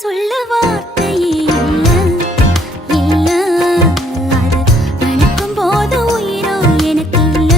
சொல்ல வார்த்தையே இல்ல இல்ல. அது நினைக்கும் போது உயிரோ எனக்கு இல்ல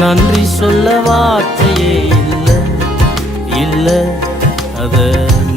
நன்றி சொல்ல வார்த்தையே இல்ல இல்ல. அது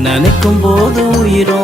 நினைக்கும் போது உயிரோ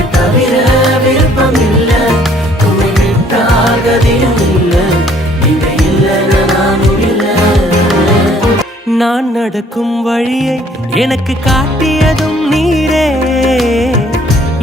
உம்மை தவிர விருப்பம் இல்ல உம்மை விட்டால் கதையும் இல்ல. நீங்க இல்ல நானும் இல்ல நான் நடக்கும் வழியை எனக்கு காட்டியதும் நீரே.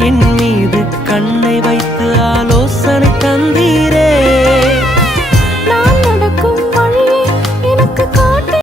என் மீது கண்ணை வைத்து ஆலோ